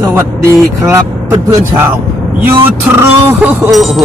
สวัสดีครับเพื่อนๆชาวยูทู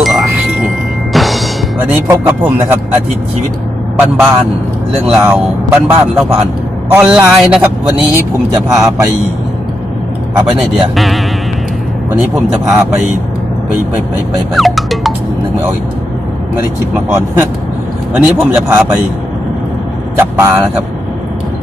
บวันนี้พบกับผมนะครับ อาทิตย์ชีวิตบ้านๆเรื่องราวบ้านๆเล่าบ้านออนไลน์นะครับ วันนี้ผมจะพาไปพาไปไหนเดียวันนี้ผมจะพาไปไปไปไปไปไปนึกไม่ออกอีกไม่ได้คิดมาก่อน วันนี้ผมจะพาไปจับปลานะครับ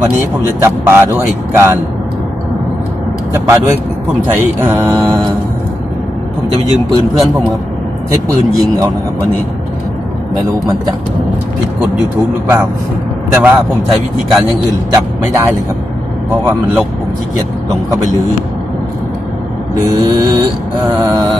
วันนี้ผมจะจับปลาด้วยการจับปลาด้วย ผมใช้เอ่อผมจะไปยืมปืนเพื่อนผมครับ ใช้ปืนยิงเอานะครับ วันนี้ ไม่รู้มันจับผิดกฎ YouTube หรือเปล่า แต่ว่าผมใช้วิธีการอย่างอื่น จับไม่ได้เลยครับ เพราะว่ามันลกผมขี้เกียจลงเข้าไปลื้อหรือเอ่อ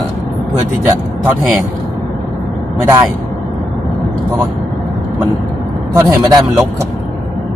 เพื่อที่จะทอดแห่ไม่ได้ เพราะว่ามันทอดแห่ไม่ได้มันลกครับ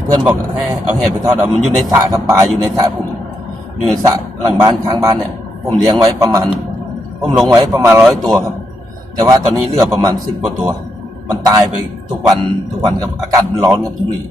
เพื่อนบอกให้เอาแห่ไปทอดเอามันอยู่ในสระครับปลาอยู่ในสระผม อยู่ในสระหลังบ้านข้างบ้านเนี่ย ผมเลี้ยงไว้ประมาณ ผมลงไว้ประมาณร้อยตัวครับ แต่ว่าตอนนี้เหลือประมาณสิบกว่าตัว มันตายไปทุกวันทุกวันครับอากาศมันร้อนครับทุกนี้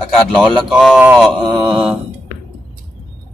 อากาศร้อนแล้วก็เออ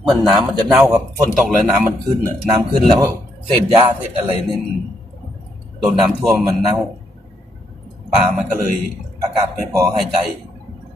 เหมือนน้ำมันจะเน่าครับฝนตกแล้วน้ำมันขึ้นน่ะน้ำขึ้นแล้วเศษหญ้าเศษอะไรเนี่ยโดนน้ำท่วมมันเน่าปลามันก็เลยอากาศไม่พอหายใจ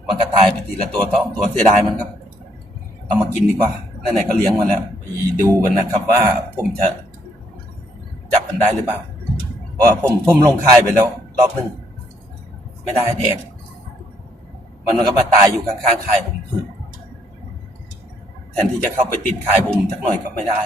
มันก็ตายไปทีละตัวสองตัวเสียดายมันครับ เอามากินดีกว่า ไหนๆก็เลี้ยงมาแล้วไปดูกันนะครับ ว่าผมจะจับมันได้หรือเปล่า เพราะว่าผมทุ่มลงคายไปแล้ว รอบหนึ่งไม่ได้แดกมันก็มาตายอยู่ข้างๆคายผมแทนที่จะเข้าไปติดคายผมสักหน่อยก็ไม่ได้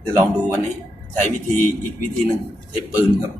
เดี๋ยวลองดูวันนี้ ใช้วิธีอีกวิธีหนึ่งใช้ปืนครับ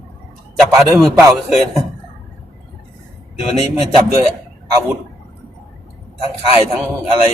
จับปลาด้วยมือเปล่าก็เคยนะเดี๋ยววันนี้มาจับด้วยอาวุธ ทั้งคายทั้งอะไร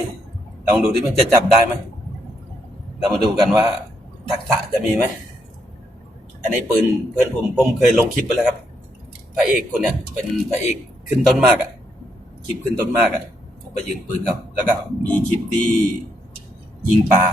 ลองดูที่มันจะจับได้ไหมเรามาดูกันว่า ทักษะจะมีไหมอันนี้ปืนเพื่อนผมผมเคยลงคลิปไปแล้วครับ พระเอกคนเนี้ยเป็นพระเอกขึ้นต้นมากอะ่ะคลิปขึ้นต้นมากอะ่ะผมไปยิงปืนเขาแล้วก็มีคลิปที่ยิงปลา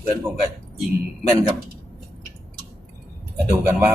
เพื่อนผมก็ยิงแม่นครับมาดูกันว่า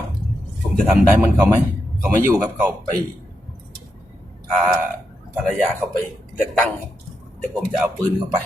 ผมจะทำได้มันเขาไหมเขาไม่อยู่ครับเขาไปพาภรรยาเขาไปเลือกตั้งครับ ดี๋ยวผมจะเอาปืนเข้าไป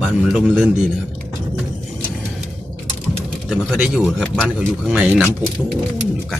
บ้านมันร่มรื่นดีนะครับ แต่ไม่ค่อยได้อยู่ครับ บ้านเขาอยู่ข้างในน้ำพุโอ้อยู่ไกล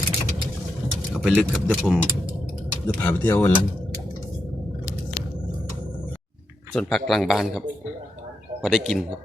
เขาไปลึกครับเดี๋ยวผมเดี๋ยวพาไปเที่ยววันหลังส่วนพักกลางบ้านครับพอได้กินครับ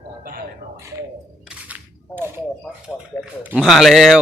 มาแล้ว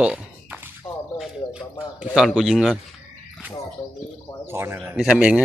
ตอนกูยิงก่อน พอนอะไรนี่ทำเองไง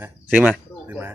นะซื้อมาซื้อมา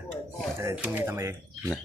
แต่ช่วงนี้ทำเองนะ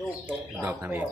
ดอกทำเอง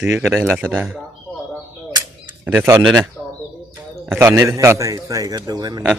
ซื้อก็ได้ลาซาด้าเดี๋ยวสอนด้วยนะอะสอนนี่ดิสอนใส่ใส่ก็ดูให้มันอะ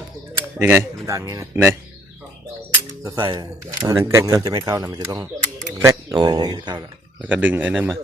ยังไงให้มันดังนี้นะไหนจะใส่เอาดังแก๊กมันจะไม่เข้านะมันจะต้องแก๊กโอ้ใส่ให้เข้าแล้วแล้วก็ดึงไอ้นั่นมา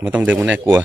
ไม่ต้องดึงมันน่ากลัว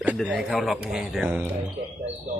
แล้วดึงให้เข้าล็อกนี่เดี๋ยวเออ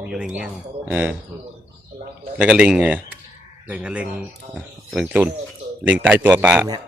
มันอยู่ในเงี้ยงเออ แล้วก็ลิงไงอะเล็งก็เล็งลิงตุนลิงใต้ตัวปลาช่วงเนี้ย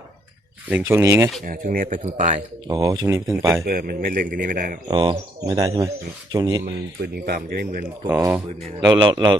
ลิงช่วงนี้ไงอ่าช่วงนี้ไปถึงปลายโอ้ช่วงนี้ไปถึงปลายเออมันไม่เล็งตรงนี้ไม่ได้หรอกอ๋อไม่ได้ใช่ไหมช่วงนี้มันปืนยิงปลามันจะไม่เหมือนพวกอ๋อปืนเนี่ยนะเราเราเรา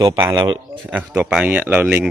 ตัวปลาเราอะตัวปลาอย่างเงี้ยเราลิง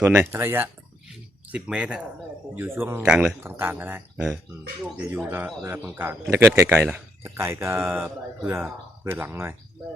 ตัวไหนถ้าระยะสิบเมตรอะอยู่ช่วงกลางเลยกลางๆก็ได้เอออืมจะอยู่ระระดับกลางแล้วเกิดไกลๆล่ะๆถ้าไกลก็เพื่อเพื่อหลังหน่อย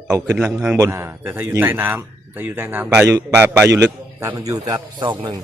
เอาขึ้นล่างข้างบนอ่าแต่ถ้าอยู่ยิงใต้น้ำ ถ้าอยู่ใต้น้ำปลาอยู่ปลาปลาอยู่ลึกถ้ามันอยู่จักซอกหนึ่ง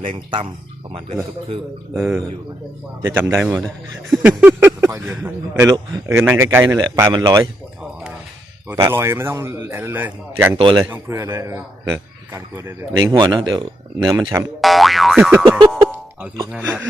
เล็งต่ำประมาณเป็นคืบคืบเอออยู่จะจำได้ไหมวะนะ ค่อยๆเรียนไปไม่รู้เออนั่งใกล้ๆนี่แหละปลามันร้อยอ๋อตัวจะลอยไม่ต้องอะไรเลยกลางตัวเลย ไม่ต้องเพื่อเลยเออเออ การตัวได้เลยเลี้ยงหัวเนาะเดี๋ยวเนื้อมันช้เอาที่ถนัด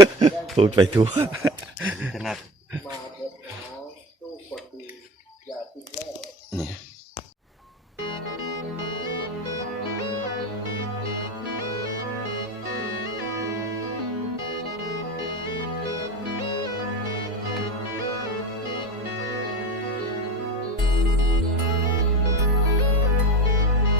ำ พูดไปทั่วเอาที่ถนัด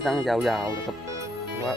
ผมก็นั่งยาวๆนะครับว่า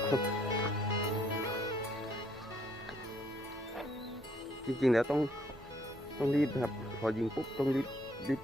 จริงๆแล้วต้องต้องรีบนะครับ พอยิงปุ๊บต้องรีบรีบ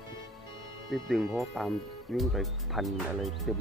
รีบดึงเพราะว่าปามวิ่งไปพันอะไรเต็ม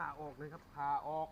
เลยต้องพาออกเลยครับพาออก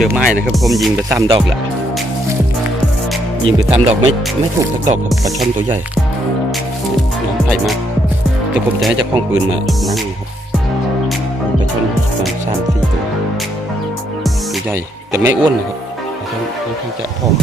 เจอไม้นะครับ ผมยิงไปสามดอกแหละยิงไปสามดอกไม่ไม่ถูกสักดอกครับปลาช่อนตัวใหญ่น้องใหญ่มากแต่ผมจะให้เจ้าของปืนมานั่งครับปลาช่อนมาสามสี่ตัวตัวใหญ่ แต่ไม่อ้วนนะครับปลาช่อนค่อนข้างจะผอม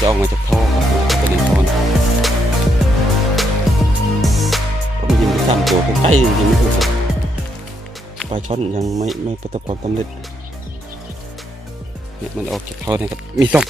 จะออกมาจากท่อครับเป็นในท่อนผมยิงไปสามตัวผมใกล้ยิงไม่ถูกครับปลาช่อนยังไม่ไม่ประสบความสำเร็จ เนี่ยมันออกจากท่อนะครับ มีสอง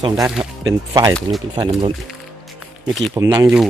สองด้านครับ เป็นฝ่ายตรงนี้เป็นฝ่ายน้ำล้น เมื่อกี้ผมนั่งอยู่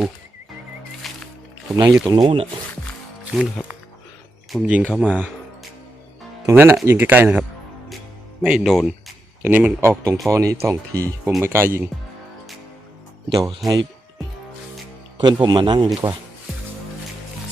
ผมนั่งอยู่ตรงโน้นน่ะนู้นนะครับ ผมยิงเข้ามา ตรงนั้นน่ะ ยิงใกล้ๆนะครับ ไม่โดนตอนนี้มันออกตรงท่อนี้สองที ผมไม่กล้ายิง เดี๋ยวให้เพื่อนผมมานั่งดีกว่า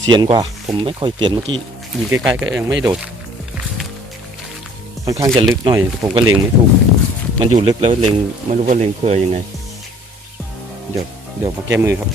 เสียนกว่า ผมไม่ค่อยเปลี่ยนเมื่อกี้ยิงใกล้ๆก็ยังไม่โดน ค่อนข้างจะลึกหน่อย ผมก็เล็งไม่ถูก มันอยู่ลึกแล้วเล็งไม่รู้ว่าเล็งเพื่อยังไง เดี๋ยวเดี๋ยวมาแก้มือครับ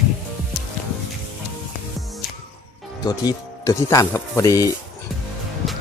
ตัวที่ตัวที่สามครับ พอดี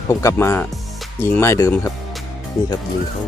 ผมกลับมายิงไม้เดิมครับ นี่ครับยิงเขา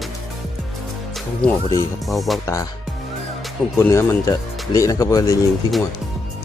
เข้าหัวพอดีครับเบ้าเบ้าตาผมกลัวเนื้อมันจะเละนะครับเวลายิงที่หัว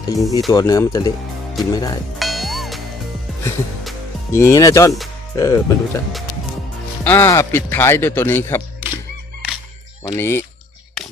ถ้ายิงที่ตัวเนื้อมันจะเละกินไม่ได้ อย่างนี้นะจอน เออ มันรู้จัก อ่า ปิดท้ายด้วยตัวนี้ครับ วันนี้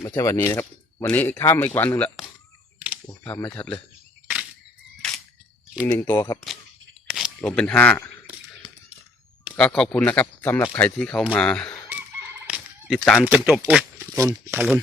ไม่ใช่วันนี้นะครับ วันนี้ข้ามอีกวันหนึ่งละโอ้ภาพไม่ชัดเลย อีกหนึ่งตัวครับ รวมเป็นห้า ก็ขอบคุณนะครับสำหรับใครที่เขามา ติดตามจนจบโอ้ยลนปลาลน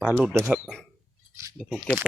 ปลาหลุดนะครับ เดี๋ยวผมเก็บไป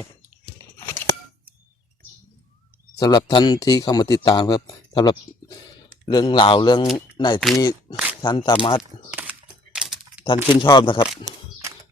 สำหรับท่านที่เข้ามาติดตามครับสำหรับ เรื่องราวเรื่องไหนที่ท่านสามารถท่านชื่นชอบนะครับ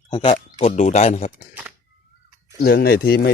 ท่านก็กดดูได้นะครับ เรื่องไหนที่ไม่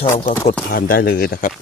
ชอบก็กดผ่านได้เลยนะครับ